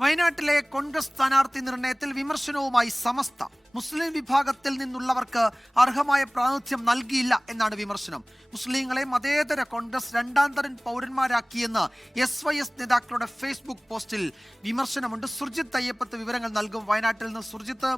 വയനാട്ടിലെ കോൺഗ്രസ് സ്ഥാനാർത്ഥി നിർണയത്തിൽ വിമർശനവുമായി സമസ്ത. മുസ്ലിം വിഭാഗത്തിൽ നിന്നുള്ളവർക്ക് അർഹമായ പ്രാതിനിധ്യം നൽകിയില്ല എന്നാണ് വിമർശനം. മുസ്ലിങ്ങളെ മതേതര കോൺഗ്രസ് രണ്ടാം തരം പൗരന്മാരാക്കിയെന്ന് എസ് വൈ എസ് നേതാക്കളുടെ ഫേസ്ബുക്ക് പോസ്റ്റിൽ വിമർശനമുണ്ട്. സുർജിത്ത് അയ്യപ്പത്ത് വിവരങ്ങൾ നൽകും. വയനാട്ടിൽ നിന്ന് സുർജിത്ത്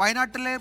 വയനാട്ടിലെ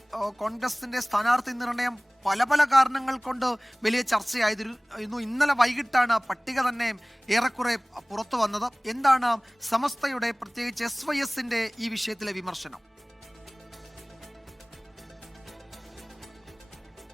കോൺഗ്രസിന്റെ സ്ഥാനാർത്ഥി നിർണയം പല പല കാരണങ്ങൾ കൊണ്ട് വലിയ ചർച്ചയായിരുന്നു. ഇന്നലെ വൈകിട്ടാണ് പട്ടിക തന്നെ ഏറെക്കുറെ പുറത്തു വന്നത്. എന്താണ് സമസ്തയുടെ പ്രത്യേകിച്ച് എസ് വൈ എസിന്റെ ഈ വിഷയത്തിലെ വിമർശനം?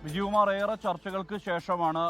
വിജയകുമാർ ഏറെ ചർച്ചകൾക്ക് ശേഷമാണ്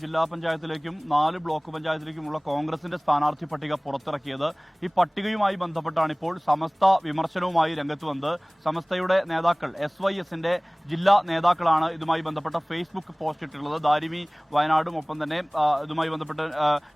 ജില്ലാ പഞ്ചായത്തിലേക്കും നാല് ബ്ലോക്ക് പഞ്ചായത്തിലേക്കുമുള്ള കോൺഗ്രസിന്റെ സ്ഥാനാർത്ഥി പട്ടിക പുറത്തിറക്കിയത്. ഈ പട്ടികയുമായി ബന്ധപ്പെട്ടാണ് ഇപ്പോൾ സമസ്ത വിമർശനവുമായി രംഗത്ത് വന്നത്. സമസ്തയുടെ നേതാക്കൾ എസ് വൈ എസിന്റെ ജില്ലാ നേതാക്കളാണ് ഇതുമായി ബന്ധപ്പെട്ട ഫേസ്ബുക്ക് പോസ്റ്റ് ഇട്ടിട്ടുള്ളത്. ദാരിമി വയനാടും ഒപ്പം തന്നെ ഇതുമായി ബന്ധപ്പെട്ട്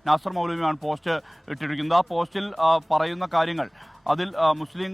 നാസർ മൗലവിയുമാണ് പോസ്റ്റ് ഇട്ടിരിക്കുന്നത്. ആ പോസ്റ്റിൽ പറയുന്ന കാര്യങ്ങൾ അതിൽ മുസ്ലിം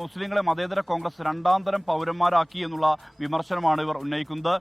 മുസ്ലിങ്ങളെ മതേതര കോൺഗ്രസ് രണ്ടാം തരം പൗരന്മാരാക്കി എന്നുള്ള വിമർശനമാണ് ഇവർ ഉന്നയിക്കുന്നത്.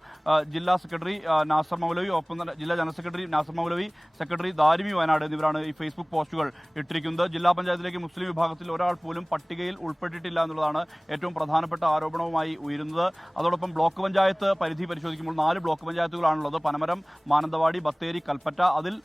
ജില്ലാ സെക്രട്ടറി നാസർ മൗലവി ഒപ്പം തന്നെ ജില്ലാ ജനറൽ സെക്രട്ടറി നാസർ മൗലവി സെക്രട്ടറി ദാരിമി വയനാട് എന്നിവരാണ് ഈ ഫേസ്ബുക്ക് പോസ്റ്റുകൾ ഇട്ടിരിക്കുന്നത്. ജില്ലാ പഞ്ചായത്തിലേക്ക് മുസ്ലിം വിഭാഗത്തിൽ ഒരാൾ പോലും പട്ടികയിൽ ഉൾപ്പെട്ടിട്ടില്ല എന്നുള്ളതാണ് ഏറ്റവും പ്രധാനപ്പെട്ട ആരോപണവുമായി ഉയരുന്നത്. അതോടൊപ്പം ബ്ലോക്ക് പഞ്ചായത്ത് പരിധി പരിശോധിക്കുമ്പോൾ നാല് ബ്ലോക്ക് പഞ്ചായത്തുകളാണുള്ളത്. പനമരം മാനന്തവാടി ബത്തേരി കൽപ്പറ്റ. അതിൽ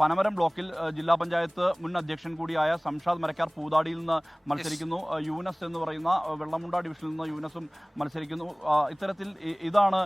പനമരം ബ്ലോക്കിൽ ജില്ലാ പഞ്ചായത്ത് മുൻ അധ്യക്ഷൻ കൂടിയായ സംഷാദ് മരക്കാർ പൂതാടിയിൽ നിന്ന് മത്സരിക്കുന്നു. ആ, യൂനസ് എന്ന് പറയുന്ന വെള്ളമുണ്ട ഡിവിഷനിൽ നിന്ന് യൂനസും മത്സരിക്കുന്നു. ഇത്തരത്തിൽ ഇതാണ്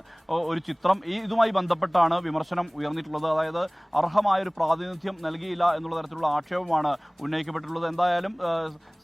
ഒരു ചിത്രം. ഈ ഇതുമായി ബന്ധപ്പെട്ടാണ് വിമർശനം ഉയർന്നിട്ടുള്ളത്. അതായത് അർഹമായ ഒരു പ്രാതിനിധ്യം നൽകിയില്ല എന്നുള്ള തരത്തിലുള്ള ആക്ഷേപമാണ് ഉന്നയിക്കപ്പെട്ടിട്ടുള്ളത്. എന്തായാലും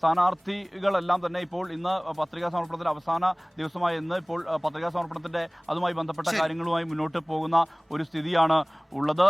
സ്ഥാനാർത്ഥികളെല്ലാം തന്നെ ഇപ്പോൾ ഇന്ന് പത്രികാ സമർപ്പണത്തിന്റെ അവസാന ദിവസമായ ഇന്ന് ഇപ്പോൾ പത്രികാ സമർപ്പണത്തിന്റെ അതുമായി ബന്ധപ്പെട്ട കാര്യങ്ങളുമായി മുന്നോട്ട് പോകുന്ന ഒരു സ്ഥിതിയാണ് ഉള്ളത്.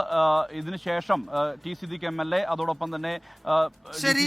ഇതിനുശേഷം T Siddique M L A അതോടൊപ്പം തന്നെ മുസ്ലിങ്ങൾ ശരി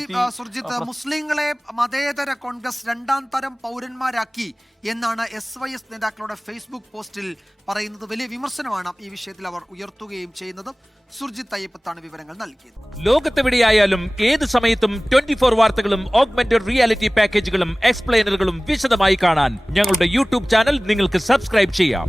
മുസ്ലിങ്ങളെ മതേതര കോൺഗ്രസ് രണ്ടാം തരം പൗരന്മാരാക്കി എന്നാണ് എസ് വൈ എസ് നേതാക്കളുടെ ഫേസ്ബുക്ക് പോസ്റ്റിൽ പറയുന്നത്. വലിയ വിമർശനമാണ് ഈ വിഷയത്തിൽ അവർ ഉയർത്തുകയും ചെയ്യുന്നത്. സുർജിത്ത് അയ്യപ്പത്താണ് വിവരങ്ങൾ നൽകിയത്. ലോകത്തെവിടെയായാലും ഏത് സമയത്തും ട്വന്റി ഫോർ വാർത്തകളും ഓഗ്മെന്റഡ് റിയാലിറ്റി പാക്കേജുകളും എക്സ്പ്ലെയിനറുകളും വിശദമായി കാണാൻ ഞങ്ങളുടെ യൂട്യൂബ് ചാനൽ നിങ്ങൾക്ക് സബ്സ്ക്രൈബ് ചെയ്യാം.